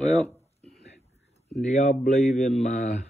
Well, do y'all believe in my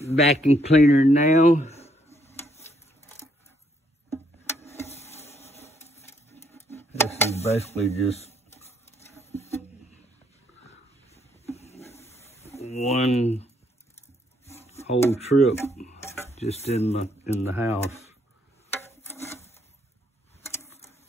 vacuum cleaner now? This is basically just one whole trip just in the in the house.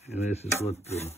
And this is what the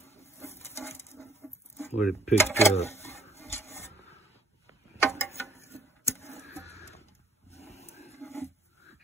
what it picked up.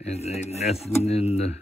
And ain't nothing in the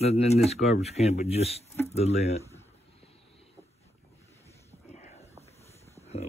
nothing in this garbage can but just the lint. So,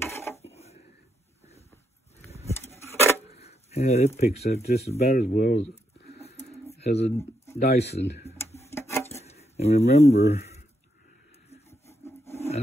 yeah, it picks up just about as well as, as a Dyson. And remember,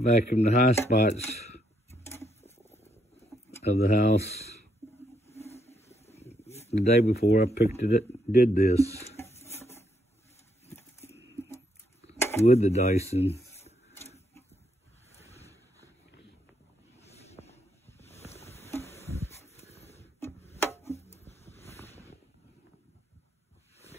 I vacuumed the high spots of the house the day before I picked it, did this with the Dyson.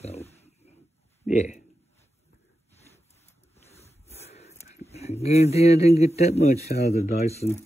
So, yeah. I didn't get that much out of the Dyson.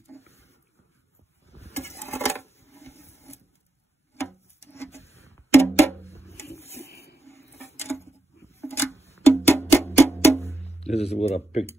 This is what I picked.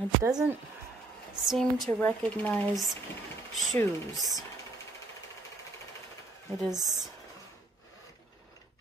It doesn't seem to recognize shoes. It is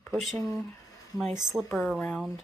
pushing my slipper around.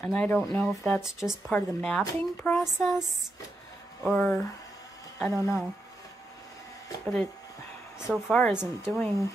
And I don't know if that's just part of the mapping process or I don't know. But it so far isn't doing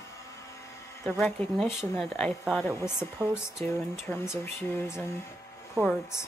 the recognition that I thought it was supposed to in terms of shoes and cords.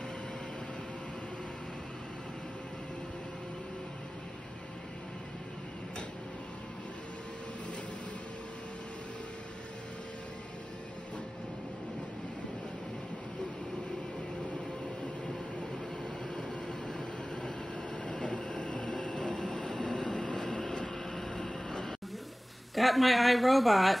Got my iRobot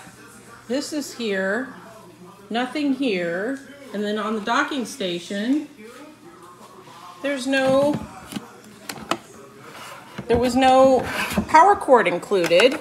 this is here, nothing here, and then on the docking station, there's no, there was no power cord included. You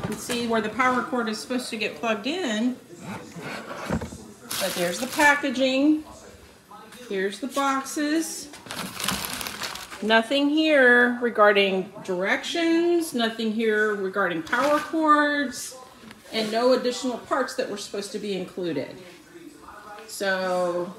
can see where the power cord is supposed to get plugged in. But there's the packaging. Here's the boxes. Nothing here regarding directions, nothing here regarding power cords, and no additional parts that were supposed to be included. So,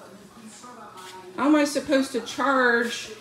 how am I supposed to charge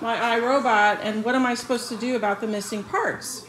my iRobot and what am I supposed to do about the missing parts?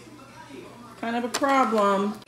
Kind of a problem.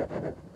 You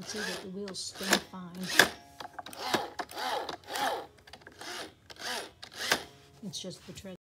can see that the wheels spin fine. It's just the tread.